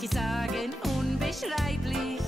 manche sagen unbeschreiblich,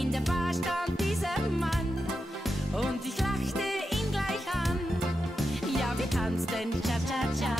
in der Bar stand dieser Mann und ich lachte ihn gleich an. Ja, wir tanzten Cha-Cha-Cha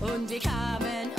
und wir kamen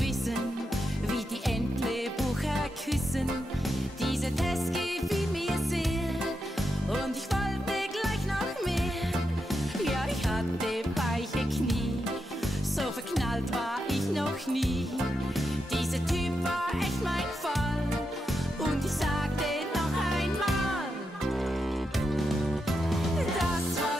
wissen, wie die Entlebucher küssen. Diese Test gefiel mir sehr und ich wollte gleich noch mehr. Ja, ich hatte weiche Knie, so verknallt war ich noch nie.